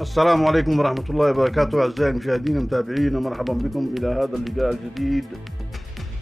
السلام عليكم ورحمة الله وبركاته أعزائي المشاهدين المتابعين مرحبا بكم إلى هذا اللقاء الجديد.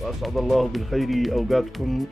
وأسعد الله بالخير أوقاتكم.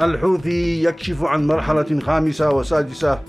الحوثي يكشف عن مرحلة خامسة وسادسة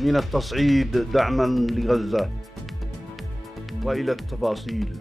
من التصعيد دعما لغزة. وإلى التفاصيل.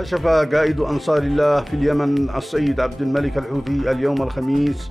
كشف قائد أنصار الله في اليمن السيد عبد الملك الحوثي اليوم الخميس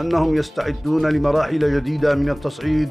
أنهم يستعدون لمراحل جديدة من التصعيد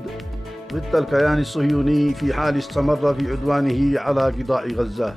ضد الكيان الصهيوني في حال استمر في عدوانه على قطاع غزة.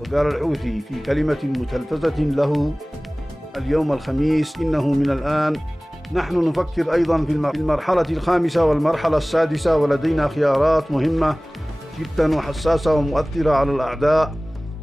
وقال الحوثي في كلمة متلفزة له اليوم الخميس إنه من الآن نحن نفكر أيضا في المرحلة الخامسة والمرحلة السادسة ولدينا خيارات مهمة جدا وحساسة ومؤثرة على الأعداء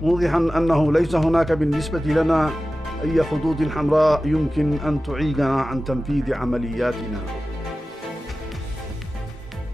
موضحا أنه ليس هناك بالنسبة لنا أي خطوط حمراء يمكن أن تعيقنا عن تنفيذ عملياتنا.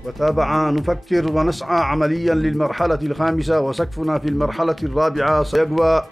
وتابع نفكر ونسعى عمليا للمرحلة الخامسة وسقفنا في المرحلة الرابعة سيقوى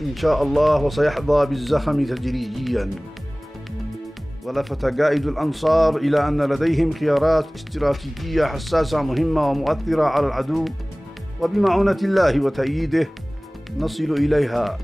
إن شاء الله وسيحظى بالزخم تدريجيا. ولفت قائد الأنصار إلى أن لديهم خيارات استراتيجية حساسة مهمة ومؤثرة على العدو. وبمعونة الله وتأييده نصل إليها.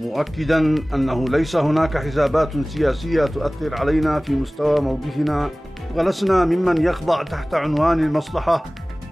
مؤكدا أنه ليس هناك حسابات سياسية تؤثر علينا في مستوى موقفنا ولسنا ممن يخضع تحت عنوان المصلحة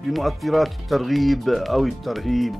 لمؤثرات الترغيب أو الترهيب.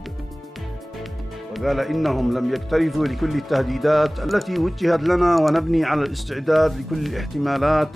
وقال إنهم لم يكترثوا لكل التهديدات التي وجهت لنا ونبني على الاستعداد لكل الاحتمالات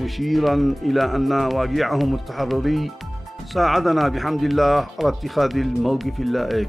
مشيرا إلى أن واقعهم التحرري ساعدنا بحمد الله على اتخاذ الموقف اللائق.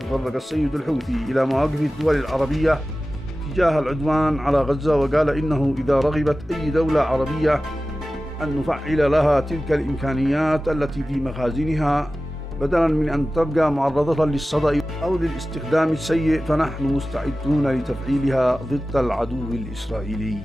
تطرق السيد الحوثي إلى مواقف الدول العربية تجاه العدوان على غزة وقال إنه إذا رغبت أي دولة عربية أن نفعل لها تلك الإمكانيات التي في مخازنها بدلا من أن تبقى معرضة للصدأ أو للاستخدام السيء فنحن مستعدون لتفعيلها ضد العدو الإسرائيلي.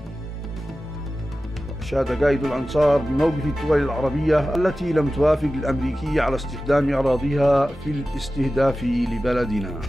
وأشاد قائد الأنصار بموقف الدول العربية التي لم توافق الأمريكية على استخدام أراضيها في الاستهداف لبلدنا.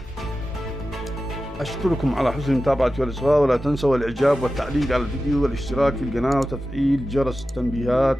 أشكركم على حسن المتابعة والإصغاء ولا تنسوا الإعجاب والتعليق على الفيديو والاشتراك في القناة وتفعيل جرس التنبيهات.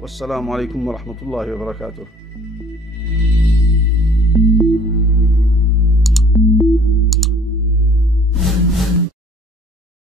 والسلام عليكم ورحمة الله وبركاته.